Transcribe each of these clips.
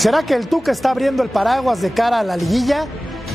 ¿Será que el Tuca está abriendo el paraguas de cara a la liguilla?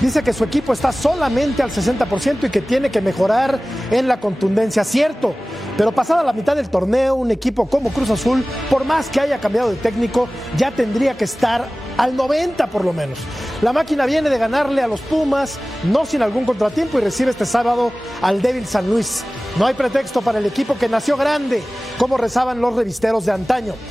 Dice que su equipo está solamente al 60% y que tiene que mejorar en la contundencia. Cierto, pero pasada la mitad del torneo, un equipo como Cruz Azul, por más que haya cambiado de técnico, ya tendría que estar al 90 por lo menos. La máquina viene de ganarle a los Pumas, no sin algún contratiempo, y recibe este sábado al débil San Luis. No hay pretexto para el equipo que nació grande, como rezaban los revisteros de antaño.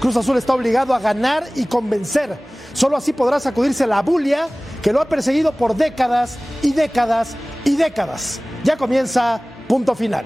Cruz Azul está obligado a ganar y convencer. Solo así podrá sacudirse la bulia que lo ha perseguido por décadas y décadas y décadas. Ya comienza punto final.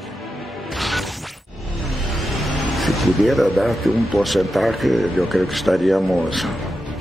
Si pudiera darte un porcentaje, yo creo que estaríamos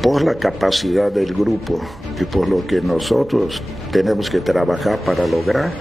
por la capacidad del grupo y por lo que nosotros tenemos que trabajar para lograr,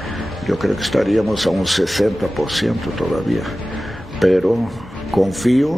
yo creo que estaríamos a un 60% todavía. Pero confío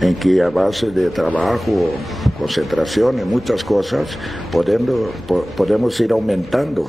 en que a base de trabajo, concentración y muchas cosas, podemos, podemos ir aumentando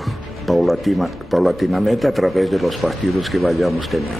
paulatinamente a través de los partidos que vayamos teniendo.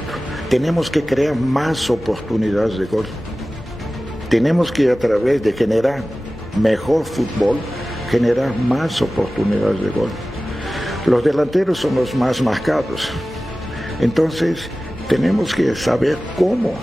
Tenemos que crear más oportunidades de gol. Tenemos que a través de generar mejor fútbol, generar más oportunidades de gol. Los delanteros son los más marcados. Entonces, tenemos que saber cómo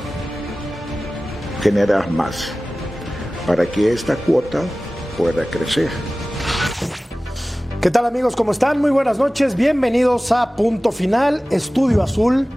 generar más para que esta cuota pueda crecer. ¿Qué tal amigos? ¿Cómo están? Muy buenas noches. Bienvenidos a Punto Final, Estudio Azul,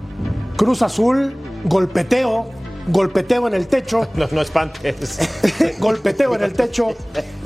Cruz Azul, Golpeteo, golpeteo en el techo. No, no espantes. golpeteo en el techo.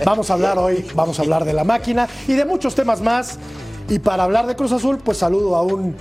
Vamos a hablar hoy, vamos a hablar de la máquina y de muchos temas más. Y para hablar de Cruz Azul, pues saludo a un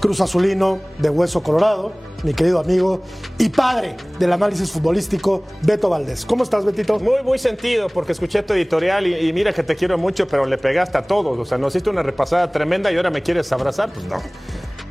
Cruz Azulino de Hueso Colorado, mi querido amigo y padre del análisis futbolístico, Beto Valdés. ¿Cómo estás, Betito? Muy, muy sentido, porque escuché tu editorial y, y mira que te quiero mucho, pero le pegaste a todos. O sea, nos hiciste una repasada tremenda y ahora me quieres abrazar. Pues no.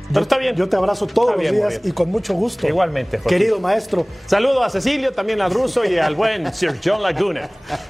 Pero está bien. Yo te abrazo todos Está los días y con mucho gusto. Igualmente, Jorge. Querido maestro. Saludo a Cecilio, también al ruso y al buen Sir John Laguna.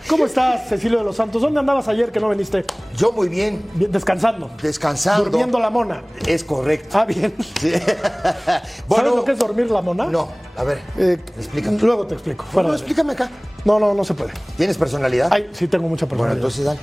¿Cómo estás, Cecilio de los Santos? ¿Dónde andabas ayer que no viniste? Yo muy bien, Bien, descansando. descansando. Durmiendo la mona. Es correcto. Ah, bien. Sí. ¿Sabes lo que es dormir la mona? No, a ver, Eh, explícame. Luego te explico. fuera No, explícame acá. No, no, no se puede. ¿Tienes personalidad? Ay, sí tengo mucha bueno, personalidad. entonces dale.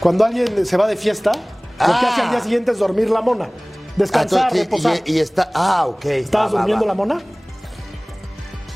Cuando alguien se va de fiesta, lo que Ah. hace al día siguiente es dormir la mona. Ah, Descansar, entonces, reposar. y, y está. Ah, ok. ¿Estabas Va, durmiendo va. la mona?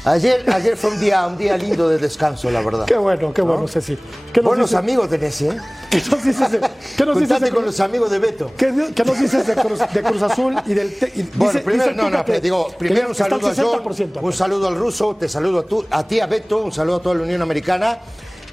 Ayer, ayer fue un día, un día lindo de descanso, la verdad. Qué bueno, qué bueno, Ceci. ¿Qué nos Buenos dices- amigos tenés, ¿eh? ¿Qué nos dices de, qué nos dices de con Cruz- los amigos de Beto. qué nos dices de Cruz, de Cruz Azul y del... te- y Bueno, dice- primero, dice no, no, que- pero digo, primero un saludo a 60%. un saludo al ruso, te saludo a, tú, a ti, a Beto, un saludo a toda la Unión Americana.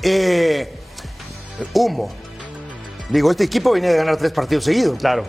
Eh, humo. Digo, este equipo viene de ganar tres partidos seguidos. Claro.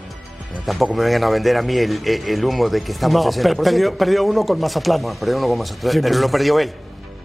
Tampoco me vengan a vender a mí el, el- humo de que estamos No, 60%. per- perdió, perdió uno con Mazatlán. Bueno, perdió uno con Mazatlán, Sí, pero pues- lo perdió él.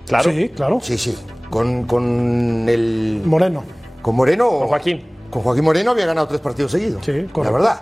Claro. Sí, claro. Sí, sí. Con, con el. Moreno. Con Moreno. Con Joaquín. Con Joaquín Moreno había ganado tres partidos seguidos. Sí, La correcto. verdad.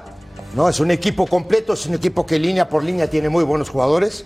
No, es un equipo completo, es un equipo que línea por línea tiene muy buenos jugadores.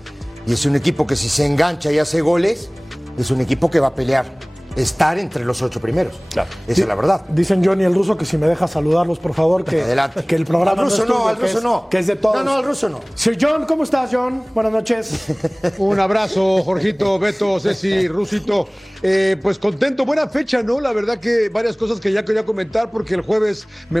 Y es un equipo que si se engancha y hace goles, es un equipo que va a pelear. Estar entre los ocho primeros. Claro. Esa es la verdad. Dicen Johnny el ruso que si me deja saludarlos, por favor, que, Adelante. que el programa Al ruso es no, tuyo, al que ruso es- no. Que es de todos. No, no, al ruso no. Sir John, ¿cómo estás, John? Buenas noches. Un abrazo, Jorgito, Beto, Ceci, Rusito. Eh, pues contento, buena fecha, ¿no? La verdad que varias cosas que ya quería comentar porque el jueves me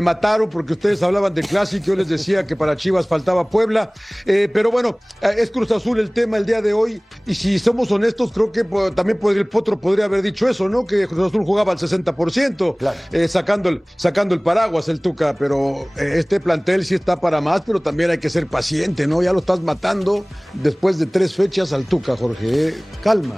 mataron porque ustedes hablaban del clásico, yo les decía que para Chivas faltaba Puebla, Eh, pero bueno, eh, es Cruz Azul el tema el día de hoy y si somos honestos creo que pues, también el Potro podría haber dicho eso, ¿no? Que Cruz Azul jugaba al 60%, Claro. eh, sacando, el, sacando el paraguas el Tuca, pero eh, este plantel sí está para más, pero también hay que ser paciente, ¿no? Ya lo estás matando después de tres fechas al Tuca, Jorge. eh. Calma,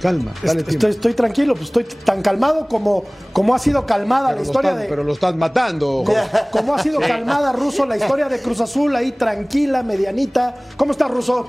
calma, dale. Estoy, estoy tranquilo, pues estoy tan calmado como, como ha sido calmada pero, la historia estás, de. pero lo estás matando. como, como ha sido calmada, Ruso, la historia de Cruz Azul, ahí tranquila, medianita. ¿Cómo estás, Ruso?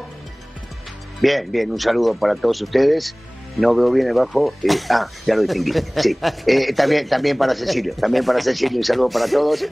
Bien, bien, un saludo para todos ustedes. No veo bien abajo. eh, ah, ya lo distinguí. Sí. Eh, también, también para Cecilio. También para Cecilio, un saludo para todos.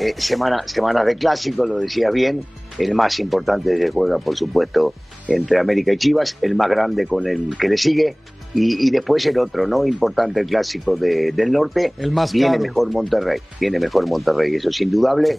Eh, semana, semanas de clásico, lo decías bien. El más importante se juega, por supuesto, entre América y Chivas. El más grande con el que le sigue. Y, y después el otro, ¿no? Importante el clásico de- del norte. El más Viene caro. mejor Monterrey. Viene mejor Monterrey, eso es indudable.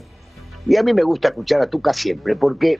Y a mí me gusta escuchar a Tuca siempre, porque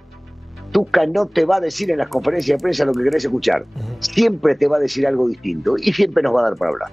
Tuca no te va a decir en las conferencias de prensa lo que querés escuchar. Siempre te va a decir algo distinto y siempre nos va a dar para hablar.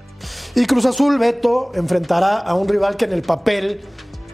Y Cruz Azul, Beto, enfrentará a un rival que en el papel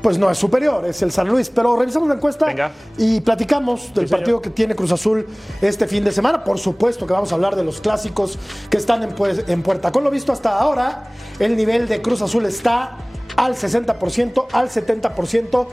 pues no es superior, es el San Luis. Pero revisamos la encuesta Venga. y platicamos del Sí, partido que tiene Cruz Azul este fin de semana. Por supuesto que vamos a hablar de los clásicos que están en, pues, en puerta. Con lo visto hasta ahora, el nivel de Cruz Azul está al 60%, al 70%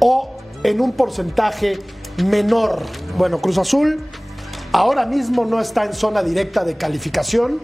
o en un porcentaje menor. Bueno, Cruz Azul ahora mismo no está en zona directa de calificación.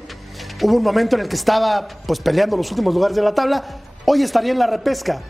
Hubo un momento en el que estaba pues peleando los últimos lugares de la tabla. Hoy estaría en la repesca.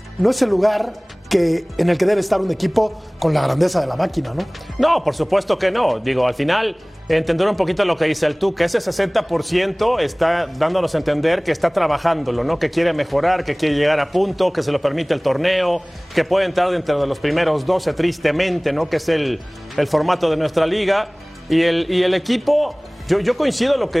No es el lugar que, en el que debe estar un equipo con la grandeza de la máquina, ¿no? No, por supuesto que no. Digo, al final, entender un poquito lo que dice el tú, que ese 60% está dándonos a entender que está trabajándolo, ¿no? Que quiere mejorar, que quiere llegar a punto, que se lo permite el torneo, que puede entrar dentro de los primeros 12 tristemente, ¿no? Que es el, el formato de nuestra liga. Y el, y el equipo, yo, yo coincido lo que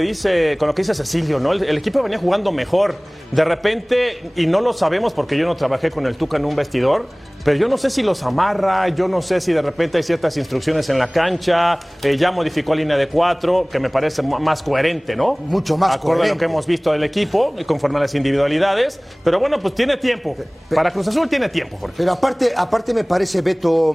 dice, con lo que dice Cecilio, ¿no? El, el equipo venía jugando mejor. De repente, y no lo sabemos porque yo no trabajé con el Tuca en un vestidor, pero yo no sé si los amarra, yo no sé si de repente hay ciertas instrucciones en la cancha, eh, ya modificó línea de cuatro, que me parece más coherente, ¿no? Mucho más Acorde a lo coherente. que hemos visto del equipo, y conforme a las individualidades. Pero bueno, pues tiene tiempo. Para Cruz Azul tiene tiempo, Jorge. Pero aparte, aparte me parece, Beto,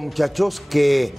muchachos, que,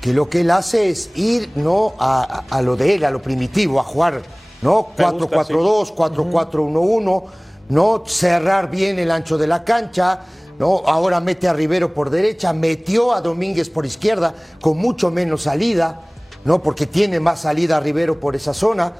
que lo que él hace es ir no a, a- a lo de él, a lo primitivo, a jugar, ¿no? Me gusta, 4-4-2, 4-4-1-1, ¿no? Cerrar bien el ancho de la cancha, ¿no? Ahora mete a Rivero por derecha, metió a Domínguez por izquierda, con mucho menos salida, ¿no? Porque tiene más salida Rivero por esa zona,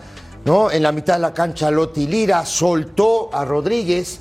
¿no? En la mitad de la cancha Lotti Lira, soltó a Rodríguez.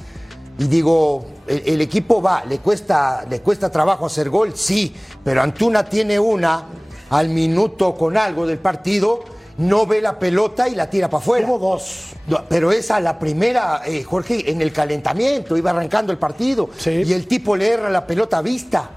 Y digo, el, el equipo va, le cuesta, le cuesta trabajo hacer gol, sí, pero Antuna tiene una al minuto con algo del partido, no ve la pelota y la tira para afuera. Hubo dos. No, Pero esa, la primera, eh, Jorge, en el calentamiento, iba arrancando el partido Sí. y el tipo le erra la pelota a vista.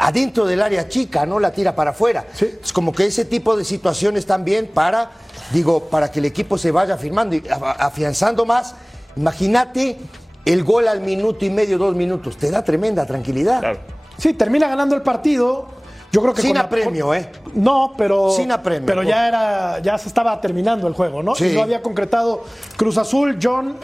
Adentro del área chica, no la tira para afuera. Sí. Es como que ese tipo de situaciones también para, digo, para que el equipo se vaya firmando y afianzando más. Imagínate el gol al minuto y medio, dos minutos. Te da tremenda tranquilidad. Claro. Sí, termina ganando el partido. Yo creo que Sin la- apremio, ¿eh? No, pero Sin apremio. pero ya era ya se estaba terminando el juego, ¿no? Sí. Y no había concretado Cruz Azul, John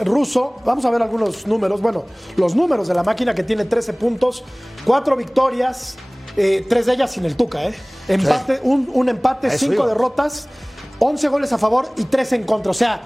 Russo. Vamos a ver algunos números. Bueno, los números de la máquina que tiene 13 puntos, cuatro victorias, eh, tres de ellas sin el Tuca, ¿eh? Empate, un, un empate, A eso cinco iba. derrotas, 11 goles a favor y tres en contra. O sea,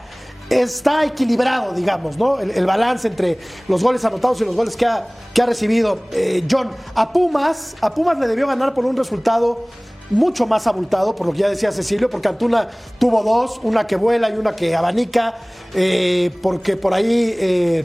está equilibrado, digamos, ¿no? El, el balance entre los goles anotados y los goles que ha, que ha recibido eh, John. A Pumas, a Pumas le debió ganar por un resultado mucho más abultado, por lo que ya decía Cecilio, porque Antuna tuvo dos, una que vuela y una que abanica, eh, porque por ahí eh,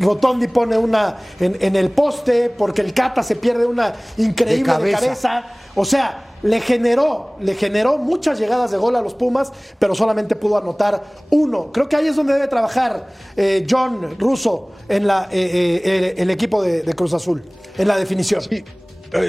Rotondi pone una en, en el poste, porque el Cata se pierde una increíble de cabeza. cabeza. O sea, le generó, le generó muchas llegadas de gol a los Pumas, pero solamente pudo anotar uno. Creo que ahí es donde debe trabajar eh, John Russo en eh, eh, el equipo de, Cruz Azul, en la definición. Sí,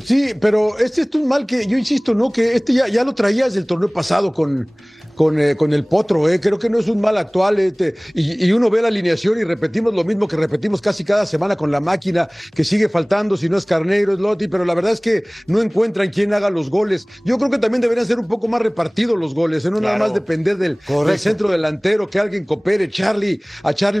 sí, pero este es un mal que yo insisto, ¿no? Que este ya, ya lo traías del torneo pasado con, con, eh, con el Potro, ¿eh? Creo que no es un mal actual. este, y, y uno ve la alineación y repetimos lo mismo que repetimos casi cada semana con la máquina, que sigue faltando, si no es Carneiro, es Lotti, pero la verdad es que no encuentran quién haga los goles. Yo creo que también deberían ser un poco más repartidos los goles, ¿eh? no nada más depender del, del centro delantero, que alguien coopere. Charlie, a Charlie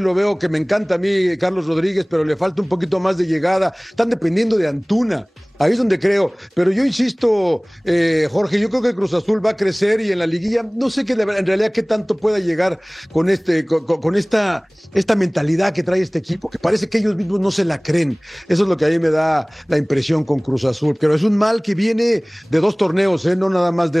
lo veo que me encanta a mí, Carlos Rodríguez, pero le falta un poquito más de llegada. Están dependiendo de Antuna. Ahí es donde creo. Pero yo insisto, eh, Jorge, yo creo que Cruz Azul va a crecer y en la liguilla, no sé qué en realidad qué tanto pueda llegar con este, con, esta, esta mentalidad que trae este equipo, que parece que ellos mismos no se la creen. Eso es lo que a mí me da la impresión con Cruz Azul. Pero es un mal que viene de dos torneos, ¿eh? no nada más de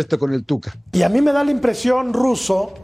este con el Tuca. Y a mí me da la impresión, Russo,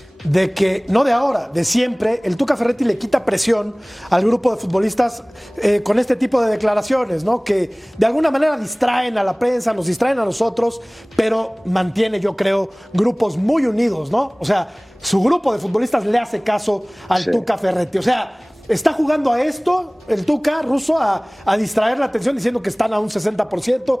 de que, no de ahora, de siempre, el Tuca Ferretti le quita presión al grupo de futbolistas eh, con este tipo de declaraciones, ¿no? Que de alguna manera distraen a la prensa, nos distraen a nosotros, pero mantiene, yo creo, grupos muy unidos, ¿no? O sea, su grupo de futbolistas le hace caso al Sí. Tuca Ferretti. O sea, está jugando a esto, el Tuca ruso, a, a distraer la atención diciendo que están a un 60%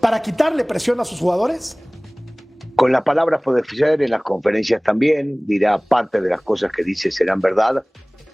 para quitarle presión a sus jugadores. Con las palabras puede ser en las conferencias también, dirá parte de las cosas que dice serán verdad,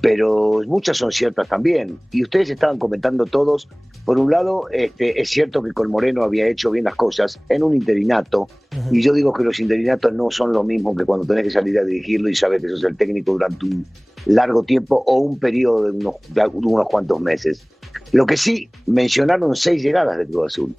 pero muchas son ciertas también. Y ustedes estaban comentando todos, por un lado, este, es cierto que con Moreno había hecho bien las cosas en un interinato, y yo digo que los interinatos no son lo mismo que cuando tenés que salir a dirigirlo y sabes que sos el técnico durante un largo tiempo o un periodo de unos, de unos cuantos meses. Lo que sí, mencionaron seis llegadas de Cruz Azul.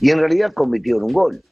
Y en realidad convirtieron un gol.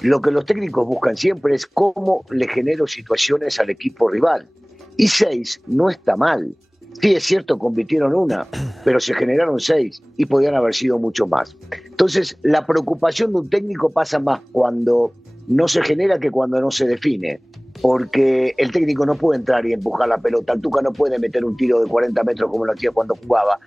Lo que los técnicos buscan siempre es cómo le genero situaciones al equipo rival. Y seis no está mal. Sí, es cierto, convirtieron una, pero se generaron seis y podían haber sido mucho más. Entonces, la preocupación de un técnico pasa más cuando no se genera que cuando no se define. Porque el técnico no puede entrar y empujar la pelota. El Tuca no puede meter un tiro de 40 metros como lo hacía cuando jugaba,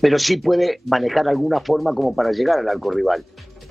pero sí puede manejar alguna forma como para llegar al arco rival.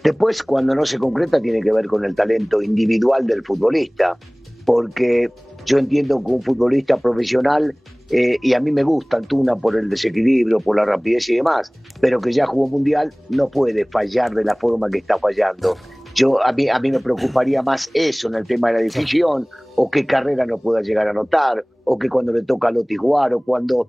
Después, cuando no se concreta, tiene que ver con el talento individual del futbolista, porque yo entiendo que un futbolista profesional, eh, y a mí me gusta Antuna por el desequilibrio, por la rapidez y demás, pero que ya jugó mundial, no puede fallar de la forma que está fallando. Yo, a, mí, a mí me preocuparía más eso en el tema de la decisión, o qué carrera no pueda llegar a notar, o que cuando le toca a Loti jugar, o cuando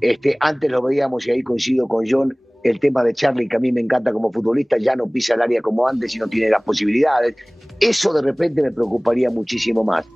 este, antes lo veíamos, y ahí coincido con John, el tema de Charlie, que a mí me encanta como futbolista, ya no pisa el área como antes y no tiene las posibilidades. Eso de repente me preocuparía muchísimo más.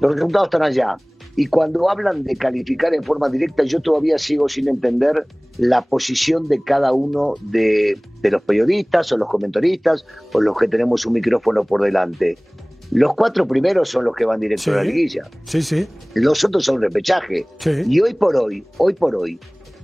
Los resultados están allá. Y cuando hablan de calificar en forma directa, yo todavía sigo sin entender la posición de cada uno de, de los periodistas o los comentaristas o los que tenemos un micrófono por delante. Los cuatro primeros son los que van directo a la liguilla. Sí, sí. Los otros son repechaje. Sí. Y hoy por hoy, hoy por hoy,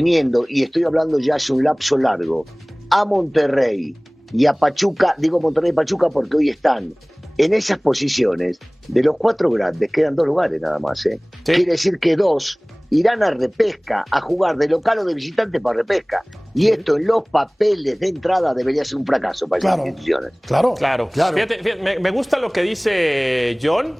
teniendo, y estoy hablando ya hace un lapso largo, a Monterrey y a Pachuca, digo Monterrey y Pachuca porque hoy están en esas posiciones, de los cuatro grandes quedan dos lugares nada más. ¿eh? Sí. Quiere decir que dos irán a repesca, a jugar de local o de visitante para repesca. Y esto en los papeles de entrada debería ser un fracaso para Claro. esas instituciones. Claro. Claro, Claro. Fíjate, fíjate, me, me gusta lo que dice John,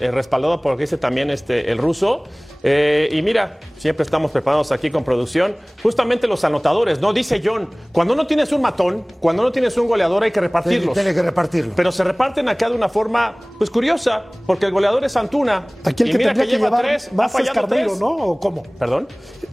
eh, respaldado por lo que dice también este, el ruso. Eh, y mira, siempre estamos preparados aquí con producción. Justamente los anotadores, ¿no? Dice John, cuando no tienes un matón, cuando no tienes un goleador, hay que repartirlos. Tiene que repartirlo. Pero se reparten acá de una forma, pues curiosa, porque el goleador es Antuna. Aquí el y que mira tendría que, lleva llevar tres, más es Carneiro, tres. ¿no? ¿O cómo? ¿Perdón?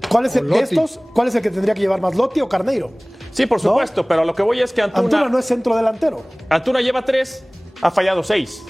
¿Cuál es el, de estos? ¿Cuál es el que tendría que llevar más, Lotti o Carneiro? Sí, por ¿No? supuesto, pero a lo que voy es que Antuna, Antuna no es centro delantero. Antuna lleva tres, ha fallado seis.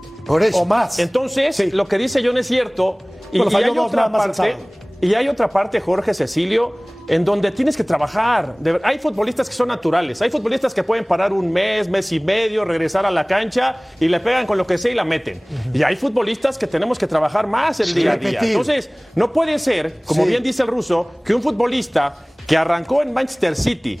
Por eso. O más. Entonces, Sí. lo que dice John es cierto. Y, Bueno, y falló hay otra parte. Y hay otra parte, Jorge Cecilio, en donde tienes que trabajar. Hay futbolistas que son naturales. Hay futbolistas que pueden parar un mes, mes y medio, regresar a la cancha y le pegan con lo que sea y la meten. Y hay futbolistas que tenemos que trabajar más el Sí, día a día. repetir. Entonces, no puede ser, como Sí. bien dice el ruso, que un futbolista que arrancó en Manchester City,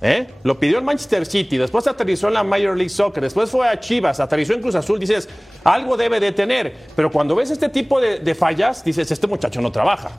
¿eh? lo pidió en Manchester City, después aterrizó en la Major League Soccer, después fue a Chivas, aterrizó en Cruz Azul, dices, algo debe de tener. Pero cuando ves este tipo de, de fallas, dices, este muchacho no trabaja.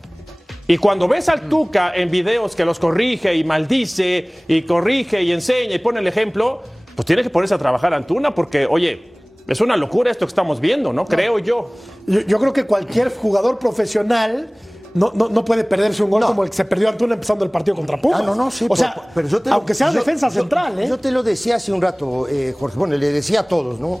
Y cuando ves al Tuca en videos que los corrige y maldice y corrige y enseña y pone el ejemplo, pues tiene que ponerse a trabajar Antuna porque, oye, es una locura esto que estamos viendo, ¿no? Creo yo. Yo, yo creo que cualquier jugador profesional no, no, no puede perderse un gol No. como el que se perdió Antuna empezando el partido contra Pumas. Ah, no, no, sí. O por- sea, pero yo te lo- aunque sea yo- defensa yo- central, ¿eh? Yo te lo decía hace un rato, eh, Jorge. Bueno, le decía a todos, ¿no?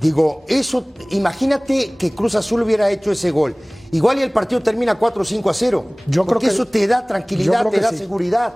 Digo, eso, imagínate que Cruz Azul hubiera hecho ese gol. Igual y el partido termina 4 o 5 a 0. Yo creo porque que- eso te da tranquilidad, te da sí. seguridad.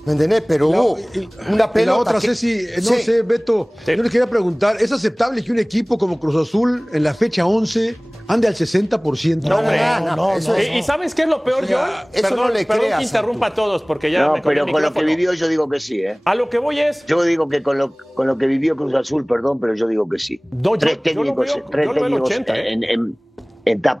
¿Me entendés? Pero La- hubo y- una pelota. la otra, que- Ceci, eh, no Sí. sé, Beto, Sí. yo les quería preguntar, ¿es aceptable que un equipo como Cruz Azul en la fecha 11 ande al 60%? No, hombre, no, no, no, eso no. es- ¿Y, sabes qué es lo peor, O sea, John? eso perdón, no le perdón creas, que interrumpa a todos porque ya No, me pero el con lo que vivió yo digo que sí, ¿eh? A lo que voy es, Yo digo que con lo, con lo que vivió Cruz Azul, perdón, pero yo digo que sí. Yo- tres técnicos, veo- tres en técnicos 80, ¿eh? en, en- en tan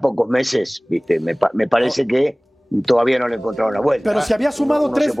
pocos meses, ¿viste? Me, pa- me parece que todavía no le encontraron la vuelta. Pero si había sumado Uno- uno tres-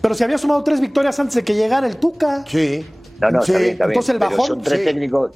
Pero si había sumado tres victorias antes de que llegara el Tuca. Sí. No, no, Sí. está bien, está bien. Entonces el pero bajón, son tres sí. técnicos,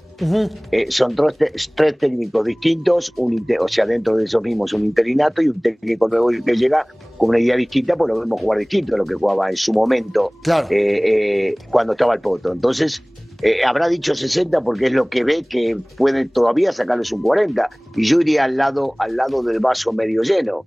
eh, son tres, tres técnicos distintos, un o sea, dentro de esos mismos un interinato y un técnico nuevo que llega con una idea distinta, pues lo vemos jugar distinto a lo que jugaba en su momento Claro. eh, eh, cuando estaba el Poto. Entonces, eh, habrá dicho 60 porque es lo que ve que puede todavía sacarles un 40. Y yo iría al lado, al lado del vaso medio lleno.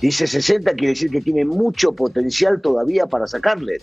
Dice 60 quiere decir que tiene mucho potencial todavía para sacarle.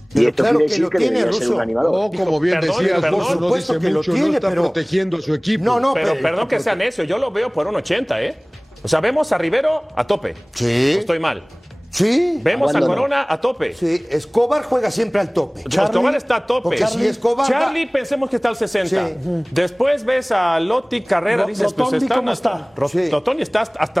Y esto claro quiere que decir lo que, tiene, debería ser un animador. O como bien Perdón, decías, perdón. Russo, no Por supuesto dice que lo mucho, tiene, no está pero- protegiendo a su equipo. No, no, pero pero- perdón que sea necio, yo lo veo por un 80, ¿eh? O sea, vemos a Rivero a tope. Sí. No estoy mal. Sí. Vemos a. Corona a tope. Sí, Escobar juega siempre al tope. Escobar está a tope. Porque si Escobar va- Charlie, pensemos que está al 60. Sí. Después ves a Lotti Carrera, Ro- dices, pues está, ¿cómo está? Ro- Sí. Rotondi está hasta,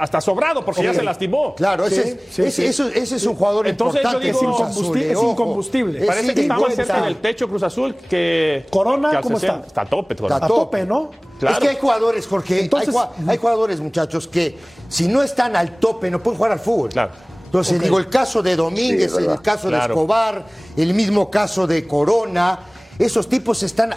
hasta sobrado porque ya se lastimó. Claro, ese, Sí, es, sí, ese, sí. eso- ese es un jugador Entonces, yo importante. digo- Cruz Es Azul, incombustible, es incombustible. Es Parece que está más cerca del techo Cruz Azul que. Corona, que al ¿cómo 60. está? Está a tope. Está. A tope, ¿no? Claro. Es que hay jugadores, Jorge, Entonces- hay, hay jugadores, muchachos, que si no están al tope no pueden jugar al fútbol. Claro. Entonces, digo, el caso de Domínguez, Sí, el caso Claro. de Escobar, el mismo caso de Corona, esos tipos están,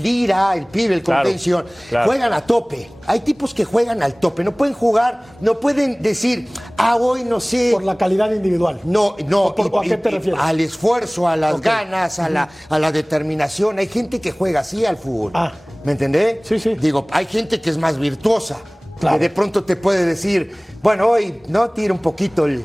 Lira, el pibe, el contención, claro. juegan a tope. Hay tipos que juegan al tope, no pueden jugar, no pueden decir, ah, hoy no sé. Por la calidad individual. No, no, ¿O por- y- a qué te refieres? al esfuerzo, a las ganas, a la, a la determinación. Hay gente que juega así al fútbol. Ah. ¿Me entendés? Sí, sí. Digo, hay gente que es más virtuosa. Claro. Que de pronto te puede decir, bueno, hoy, ¿no? Tira un poquito el.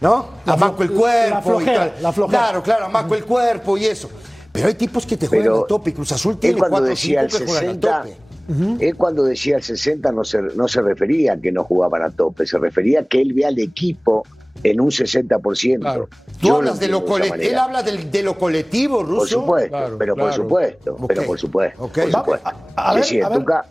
¿No? La amaco el cuerpo. la flojera, y tal. la flojera. Claro, claro, amaco el cuerpo y eso. Pero hay tipos que te juegan Pero al tope. y Cruz Azul Él tiene cuando cuatro o decía cinco que juegan al 60, tope. él cuando decía el 60 no se, no se refería a que no jugaban a tope, se refería a que él ve al equipo en un 60%. Claro. Tú Yo hablas de lo colectivo. Él habla de lo colectivo, Ruso. Por supuesto, Claro, pero por supuesto, pero Ok, por supuesto. ok. por supuesto. a- a Sí, ver, sí, a ver. Tuca-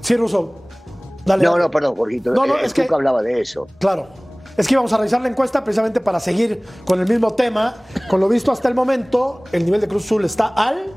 Sí, Russo. Dale. No, dale. no, perdón, Jorgito. No, no, el es que- Tuca hablaba de eso. Claro. Es que íbamos a revisar la encuesta precisamente para seguir con el mismo tema. Con lo visto hasta el momento, el nivel de Cruz Azul está al.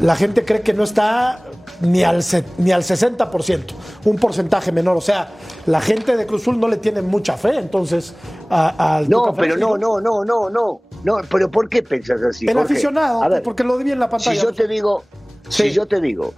La gente cree que no está ni al, ni al 60%, un porcentaje menor. O sea, la gente de Cruz Azul no le tiene mucha fe, entonces, al No, pero no, no, no, no, no. No, pero ¿por qué pensás así? El Jorge? aficionado, ver, porque lo vi en la si pantalla. yo te digo, Sí. si yo te digo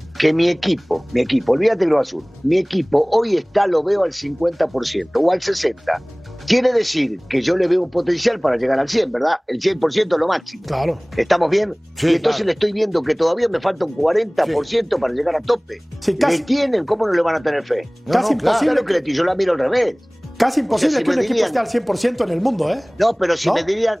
que mi equipo, mi equipo, olvídate lo azul, mi equipo hoy está, lo veo al 50% o al 60%. Quiere decir que yo le veo un potencial para llegar al 100, ¿verdad? El 100% es lo máximo. Claro. ¿Estamos bien? Sí, y entonces claro. le estoy viendo que todavía me falta un 40% para llegar a tope. Sí, casi- ¿Le tienen? ¿Cómo no le van a tener fe? No, Casi no, imposible. Claro que le- yo la miro al revés. Casi imposible O sea, si que un equipo esté al 100% en el mundo, ¿eh? No, pero si ¿No? me dirían,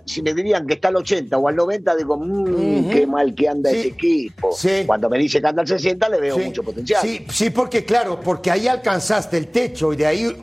si me dirían que está al 80 o al 90, digo, mmm, qué mal que anda Sí. ese equipo. Sí. Cuando me dice que anda al 60, le veo Sí, mucho potencial. Sí, sí, porque claro, porque ahí alcanzaste el techo y de ahí,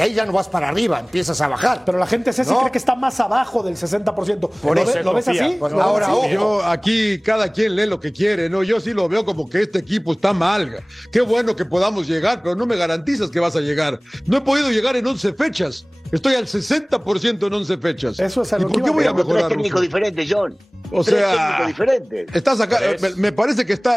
ahí ya no vas para arriba, empiezas a bajar. Pero la gente No. cree que está más abajo del 60%. Por ¿Lo, eso ve- ¿lo ves así? Pues ¿Lo ves ahora, ojo. Yo aquí cada quien lee lo que quiere, ¿no? Yo sí lo veo como que este equipo está mal. Qué bueno que podamos llegar, pero no me garantizas que vas a llegar. No he podido llegar en 11 fechas. Estoy al 60% en 11 fechas. Eso es a ¿Y por que qué voy a mejorar? técnicos Russo? diferentes, John. O tres sea, técnicos diferentes. Estás acá, me, me parece que está,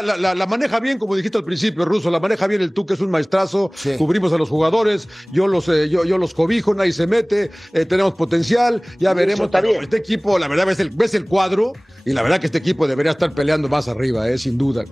la, la- la maneja bien, como dijiste al principio, Ruso, la maneja bien el tú, que es un maestrazo, Sí. cubrimos a los jugadores, yo los, eh, yo, yo los cobijo, nadie se mete, eh, tenemos potencial, ya veremos. está pero bien. Este equipo, la verdad, ves el, ves el cuadro, y la verdad que este equipo debería estar peleando más arriba, eh, sin duda.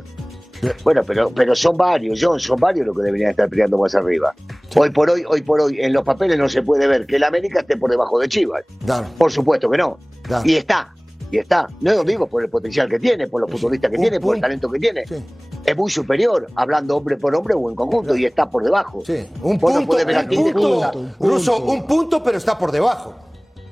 Bueno, pero, pero son varios, John, son varios los que deberían estar peleando más arriba. Hoy por hoy, hoy por hoy, en los papeles no se puede ver que el América esté por debajo de Chivas. Claro. Por supuesto que no. Claro. Y está, y está. No lo digo por el potencial que tiene, por los futbolistas que Un tiene, por el talento que tiene. Sí. Es muy superior, hablando hombre por hombre o en conjunto, y está por debajo. Sí, un no punto, un Ruso, un punto, pero está por debajo.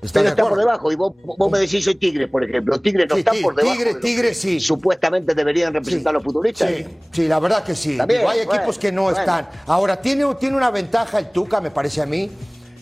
¿Estás Pero está por debajo. Y vos, vos me decís, soy Tigre, por ejemplo. Tigre no Sí, está sí, por debajo. Tigre, de Tigre, sí. Supuestamente deberían representar los futbolistas. Sí, sí, la verdad que sí. Digo, hay bueno, equipos que no bueno. están. Ahora, tiene, tiene una ventaja el Tuca, me parece a mí,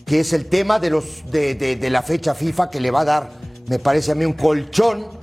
que es el tema de, los, de, de- de la fecha FIFA que le va a dar, me parece a mí, un colchón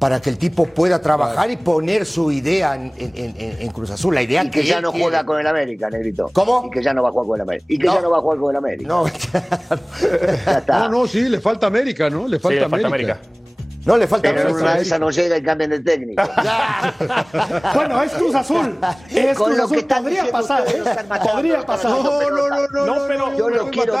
para que el tipo pueda trabajar y poner su idea en, en- en- en Cruz Azul. La idea Y que ya no quiere. juega con el América, Negrito. ¿Cómo? Y que ya no va a jugar con el América. Y que No. ya no va a jugar con el América. No, Ya está. No, no, sí, le falta América, ¿no? Le Sí, falta, le falta América. América. No le falta Pero una esas no llega y cambian de técnico. Bueno, es Cruz Azul. Es Con Cruz lo que Azul. están Podría pasar, ¿eh? matando, Podría pasar. No, no, no, no, No, pero Yo me lo quiero ver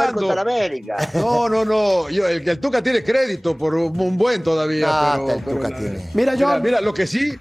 matando. contra el América. No, no, no. Yo, el, el Tuca tiene crédito por un, un buen todavía. Ah, pero, el Tuca tiene. Mira, John. mira, lo que sí.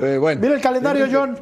eh, bueno. Mira el calendario, John.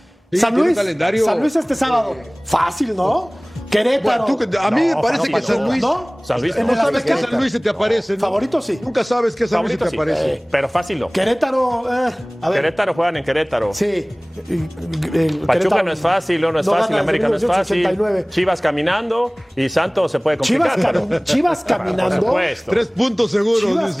Sí, San Luis. calendario. San Luis este sábado. Fácil, ¿no? Querétaro. Bueno, tú- a mí me parece no, que San. Luis. ¿No? San Luis no sabes que San Luis se te aparece. ¿no? Favorito sí. Nunca sabes que San Luis se te sí, aparece. eh, pero fácil no. Querétaro, eh, a ver. Querétaro juegan en Querétaro. Sí. Pachuca Querétaro no es fácil, no es no fácil, América no es fácil. 1989. Chivas caminando y Santos se puede Chivas, complicar. cami- Chivas caminando. Por supuesto. Tres puntos seguros. Chivas dice.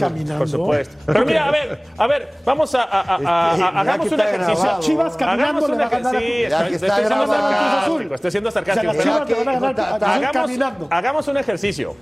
caminando. Por supuesto. Pero mira, a ver, a ver, vamos a, a- a- a- Este, a- hagamos un ejercicio. Chivas caminando Hagamos un ejercicio. Estoy siendo sarcástico, estoy siendo sarcástico. Hagamos, caminando. hagamos un ejercicio.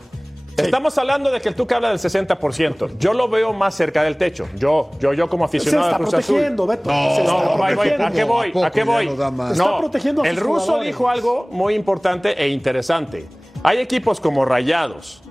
Estamos hablando de que el Tuca habla del 60%. Yo lo veo más cerca del techo. Yo, yo, yo como Se aficionado está de Cruz Azul. protegiendo, Beto. No, se está No, voy, voy, protegiendo. ¿a qué voy? ¿A ¿A qué voy? no? Está protegiendo a el ruso jugadores. dijo algo muy importante e interesante. Hay equipos como Rayados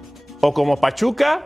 o como Pachuca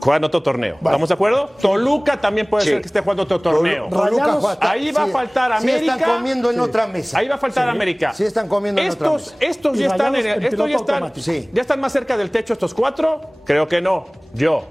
jugando otro torneo. ¿Estamos de acuerdo? Toluca también puede Sí. ser que esté jugando otro torneo. Toluca Ahí va a faltar Sí América. están comiendo en otra mesa. Ahí va a faltar América. Sí están comiendo en otra estos, mesa. estos ya están, en- en estos ya están. Sí. ya están más cerca del techo estos cuatro. Creo que no. Yo.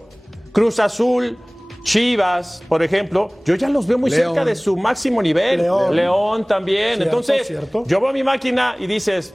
Cruz Azul. Chivas, por ejemplo, yo ya los veo muy León. cerca de su máximo nivel. León. León, también. Cierto, Entonces, cierto. yo veo mi máquina y dices,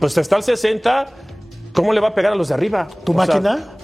pues está al 60, ¿cómo le va a pegar a los de arriba? ¿Tu O sea, máquina?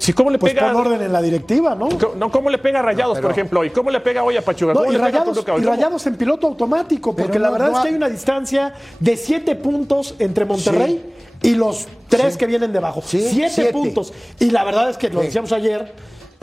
Sí, ¿cómo le Pues pega? pon orden en la directiva, ¿no? ¿cómo le pega a Rayados, por ejemplo? ¿Y cómo le pega hoy a Pachuca? No, ¿Cómo y rayados, en piloto automático, porque Pero la no- verdad no es que ha- hay una distancia de siete puntos entre Monterrey y los tres que vienen debajo. Sí, siete, siete. puntos. Y la verdad es que lo decíamos ayer,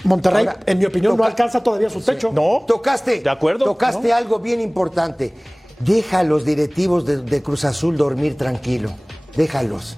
Monterrey, Ahora, en mi opinión, no alcanza todavía su techo. No. Tocaste, ¿De acuerdo? Tocaste algo bien importante. Deja a los directivos de, de Cruz Azul dormir tranquilo. Déjalos.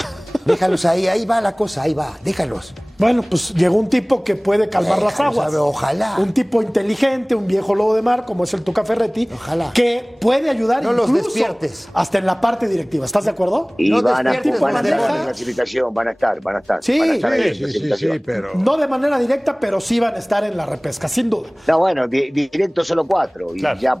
Déjalos ahí, ahí va la cosa, ahí va, déjalos. Bueno, pues llegó un tipo que puede calmar las aguas. sabe, ojalá. Un tipo inteligente, un viejo lobo de mar, como es el Tuca Ferretti, Ojalá. que puede ayudar No los incluso despiertes. hasta en la parte directiva. ¿Estás de acuerdo? Y No van, a, despiertes van a los estar en la clasificación, van a estar, van a estar. Sí, van a estar ahí en la Sí, sí, sí, pero. No de manera directa, pero sí van a estar en la repesca, sin duda. No, bueno, di- directo solo cuatro. Y Claro. ya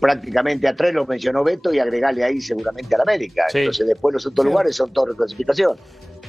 prácticamente a tres lo mencionó Beto y agregarle ahí seguramente al América. Sí. Entonces después los otros lugares son todos de clasificación.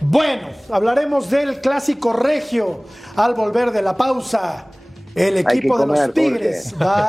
Bueno, hablaremos del clásico regio al volver de la pausa. El equipo de los Tigres va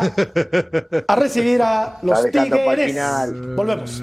a recibir a los Tigres. Volvemos.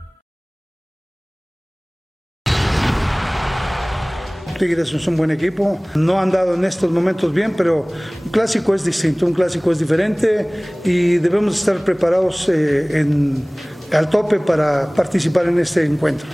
Tigres es un buen equipo. No han dado en estos momentos bien, pero un clásico es distinto, un clásico es diferente y debemos estar preparados eh, en- al tope para participar en este encuentro.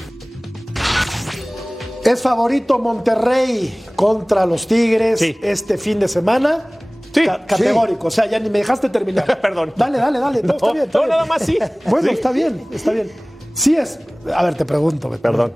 Es favorito Monterrey contra los Tigres Sí. este fin de semana. Sí, Ca- categórico, o sea, ya ni me dejaste terminar. Perdón. Dale, dale, dale. No, está No, bien, está no, bien. nada más sí. Bueno, Sí. está bien, está bien. Sí es. A ver, te pregunto. Beto. Perdón.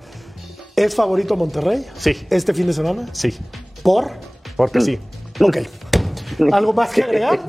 ¿Es favorito Monterrey? Sí. ¿Este fin de semana? Sí, ¿Por? porque sí. Ok. ¿Algo más que agregar?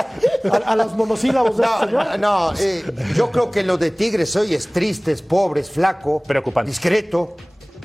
a, a los monosílabos de este No, señor. no, eh, yo creo que lo de Tigres hoy es triste, es pobre, es flaco, Preocupante. discreto,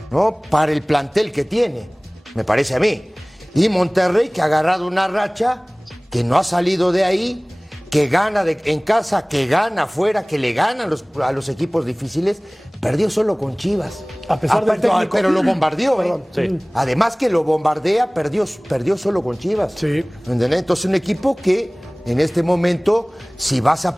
¿no? Para el plantel que tiene, me parece a mí. Y Monterrey que ha agarrado una racha, que no ha salido de ahí, que gana de- en casa, que gana afuera, que le ganan los- a los equipos difíciles, perdió solo con Chivas. A pesar del técnico. Pero lo bombardeó, ¿eh? Sí. Además que lo bombardea, perdió, perdió solo con Chivas. Sí. ¿Entendés? Entonces un equipo que en este momento, si vas a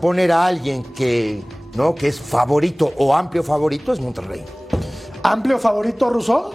poner a alguien que, ¿no? que es favorito o amplio favorito, es Monterrey. ¿Amplio favorito, Rousseau?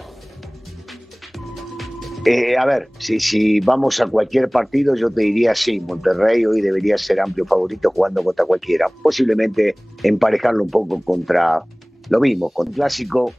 Eh, a ver, si, si vamos a cualquier partido, yo te diría sí, Monterrey hoy debería ser amplio favorito jugando contra cualquiera. Posiblemente emparejarlo un poco contra lo mismo, con clásico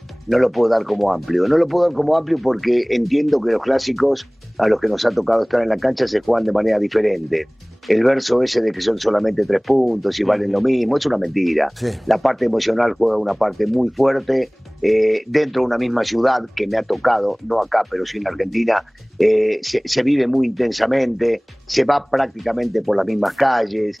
no lo puedo dar como amplio. No lo puedo dar como amplio porque entiendo que los clásicos a los que nos ha tocado estar en la cancha se juegan de manera diferente. El verso ese de que son solamente tres puntos y valen lo mismo, es una mentira. Sí. La parte emocional juega una parte muy fuerte. eh, dentro de una misma ciudad que me ha tocado, no acá, pero sí en Argentina, eh, se, se vive muy intensamente, se va prácticamente por las mismas calles,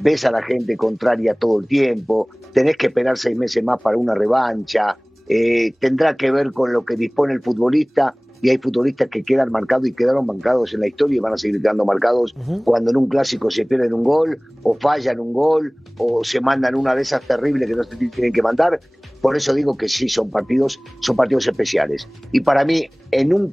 ves a la gente contraria todo el tiempo, tenés que esperar seis meses más para una revancha, eh, tendrá que ver con lo que dispone el futbolista y hay futbolistas que quedan marcados y quedaron marcados en la historia y van a seguir quedando marcados cuando en un clásico se pierden un gol o fallan un gol o se mandan una de esas terribles que no se tienen que mandar. Por eso digo que sí son partidos, son partidos especiales. Y para mí, en un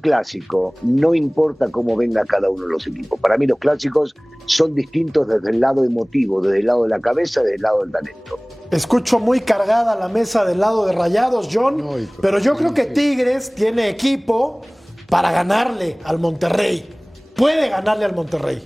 clásico, no importa cómo venga cada uno de los equipos. Para mí los clásicos son distintos desde el lado emotivo, desde el lado de la cabeza, desde el lado del talento. Escucho muy cargada la mesa del lado de Rayados, John, pero yo creo que Tigres tiene equipo para ganarle al Monterrey. Puede ganarle al Monterrey.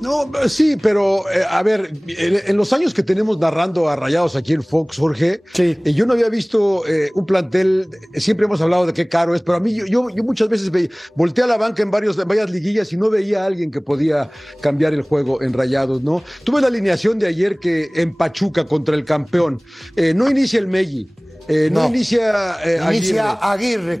No, sí, pero eh, a ver, en, los años que tenemos narrando a Rayados aquí en Fox, Jorge, Sí. eh, yo no había visto eh, un plantel, siempre hemos hablado de qué caro es, pero a mí yo, yo, yo muchas veces ve- volteé a la banca en, varios, en varias liguillas y no veía a alguien que podía cambiar el juego en Rayados, ¿no? Tuve la alineación de ayer que en Pachuca contra el campeón, eh, no inicia el Meggi. Eh, no, No. inicia eh, Inicia Aguirre. Aguirre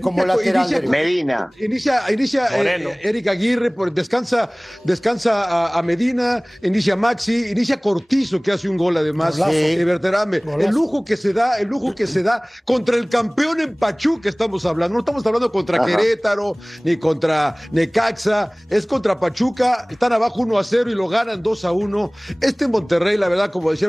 como Inicia- lateral inicia- derecho. Medina. Inicia, inicia eh, eh, Eric Aguirre, por, descansa, descansa a, a Medina, inicia Maxi, inicia Cortizo, que hace un gol además, Golazo. eh, Berterame. Golazo. El lujo que se da, el lujo que se da contra el campeón en Pachuca estamos hablando. No estamos hablando contra Ajá. Querétaro, ni contra Necaxa, es contra Pachuca, están abajo 1 a 0 y lo ganan 2 a 1. Este Monterrey, la verdad, como decía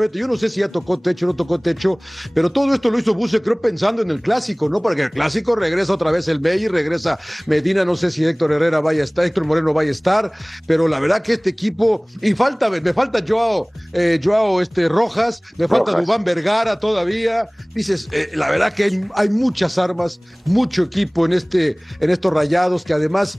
Beto, yo no sé si ya tocó techo o no tocó techo, pero todo esto lo hizo Buse, creo, pensando en el clásico, ¿no? Porque el clásico regresa otra vez el May, regresa Medina, no sé si Héctor Herrera vaya a estar, Héctor Moreno vaya a estar, pero la verdad que este equipo, y falta, me falta Joao, eh, Joao este, Rojas, me falta Rojas. Dubán Vergara todavía. Dices, eh, la verdad que hay, hay muchas armas, mucho equipo en, este, en estos rayados, que además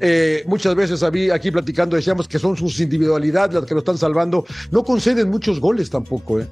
eh, muchas veces a mí, aquí platicando decíamos que son sus individualidades las que lo están salvando. No conceden muchos goles tampoco. ¿eh?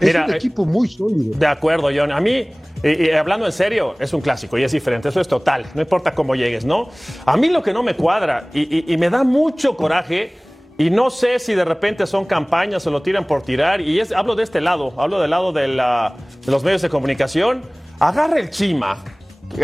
Es un eh, equipo muy sólido. De acuerdo, John. A mí, y, y hablando en serio, es un clásico y es diferente. Eso es total. No importa cómo llegues, ¿no? A mí lo que no me cuadra y me da mucho coraje. Y no sé si de repente son campañas o lo tiran por tirar. Y es, hablo de este lado, hablo del lado de, la- de los medios de comunicación. Agarra el chima,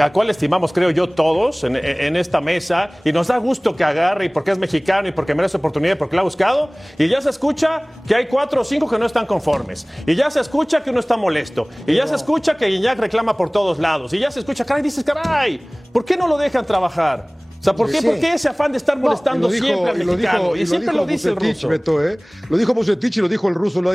al cual estimamos, creo yo, todos en, en esta mesa, y nos da gusto que agarre, y porque es mexicano, y porque merece oportunidad, y porque la ha buscado, y ya se escucha que hay cuatro o cinco que no están conformes, y ya se escucha que uno está molesto, y ya se escucha que Iñak reclama por todos lados, y ya se escucha, caray, dices, caray, ¿por qué no lo dejan trabajar? O sea, ¿por qué, Sí. ¿por qué ese afán de estar molestando Y lo dijo- siempre al y lo mexicano? dijo- y y lo siempre dijo lo dice el ruso. Beto, ¿eh? Lo dijo Bucetich y lo dijo el ruso, lo ha